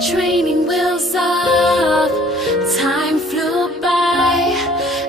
Training wheels off, time flew by.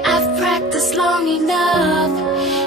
I've practiced long enough,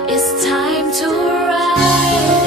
it's time to ride.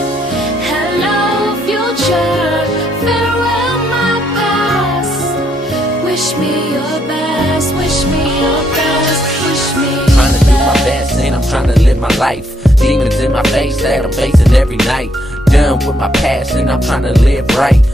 Hello, future, farewell, my past. Wish me your best, wish me your best, wish me your Trying to do my best. best, and I'm trying to live my life. Demons in my face that I'm facing every night. Done with my past, and I'm trying to live right.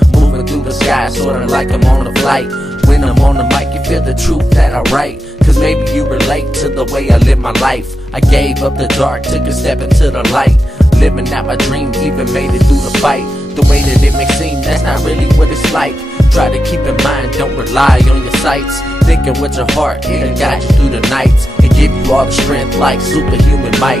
Moving through the sky, sorta like I'm on a flight. When I'm on the mic, you feel the truth that I write. Cause maybe you relate to the way I live my life. I gave up the dark, took a step into the light. Living out my dream, even made it through the fight. The way that it may seem, that's not really what it's like. Try to keep in mind, don't rely on your sights. Thinking with your heart, it'll guide you through the nights and give you all the strength like superhuman might.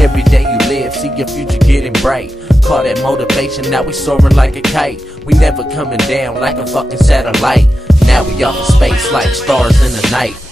Every day you live, see your future getting bright. Call that motivation, now we soaring like a kite. We never coming down like a fucking satellite. Now we off in space like stars in the night.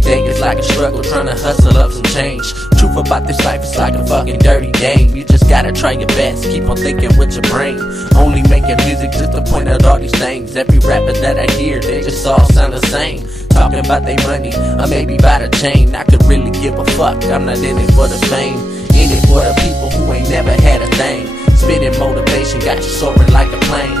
Like a struggle, trying to hustle up some change. Truth about this life is like a fucking dirty game. You just gotta try your best, keep on thinking with your brain. Only making music just to point out all these things. Every rapper that I hear, they just all sound the same. Talking about their money, or maybe about a chain. I could really give a fuck, I'm not in it for the fame. In it for the people who ain't never had a thing. Spitting motivation, got you soaring like a plane.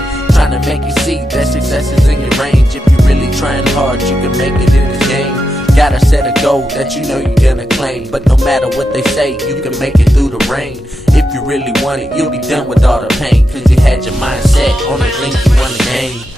Trying to make you see that success is in your range. If you're really trying hard, you can make it in. Gotta set a goal that you know you're gonna claim. But no matter what they say, you can make it through the rain. If you really want it, you'll be done with all the pain. Cause you had your mindset on the things you wanna gain.